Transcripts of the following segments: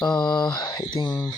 ඉතින්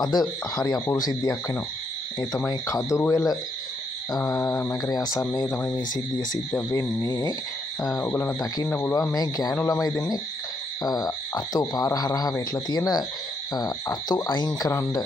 අද හරි අපුරු සිද්ධියක් වෙනවා. ඒ තමයි කදුරුවෙල නගර අසන්නේ තමයි මේ සිද්ධිය සිද්ධ වෙන්නේ. ඔගලන දකින්න පුළුවන් මේ ගෑනු ළමයි දෙන්නේ අතෝ පාර හරහා වැටල තියෙන අතු අයින් කරන්ඩ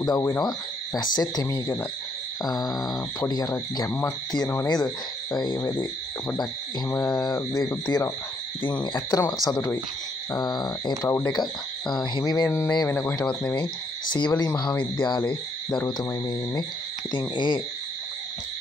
උදව් වෙනවා වැස්සෙත් තෙමීගෙන පොඩි අර ගැම්මක් තියෙනව නේද? ඒවැදි පොඩක් එහෙම දෙකුත් තියෙනවා. ඉතින් ඇත්තරම සතුටුයි. ඒ ප්‍රව් එක. හිමි වෙන්නේ වෙන කොහෙටවත් නෙවෙයි සීවලී මහාවිද්‍යාලයේ දරුවතමයි මේ ඉන්නේ. ඉතින් ඒ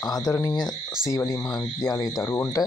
ආදරණීය සීවලී මහාවිද්‍යාලයේ දරුවන්ට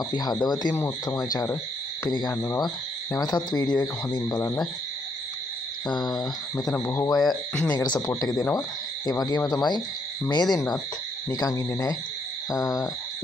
අපි හදවතින් උත්තමාචාර පිළිගන්නනවා නැවතත් වීඩියෝ එක හොඳින් බලන්න. මෙතන බොහෝ අය මේකට සපෝට් එක දෙනවා. ඒ වගේම තමයි මේ දෙන්නත් නිකං ඉන්න නෑ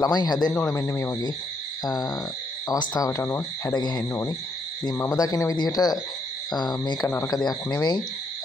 ළමයි හැදෙන්න්න ඕන මෙන්න මේ වගේ. අවස්ථාවට අනුව හැඩගැහෙන්න ඕනි. දී මම දකින විදිහට මේක නරක දෙයක් නෙවෙයි.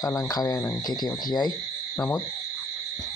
ලංකාවයනං කියව කියයි. නමුත්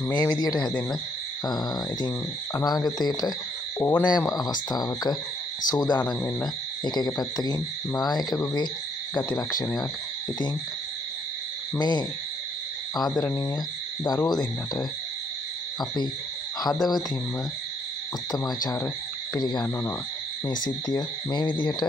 මේ විදියට හැදෙන්න ඉතින් අනාගතයට ඕනෑම අවස්ථාවක සූදානන් වෙන්න එක එක පැත්තකින් නායකකුගේ ගති ලක්ෂණයක්. ඉතින් මේ ආදරණීය දරුවෝ දෙන්නට අපි හදවතින්ම උත්තමාචාර පිළිගන්නනවා මේ සිද්ධිය මේ විදිහට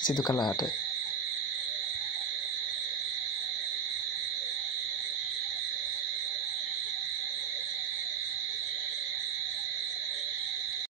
සිදු කලාට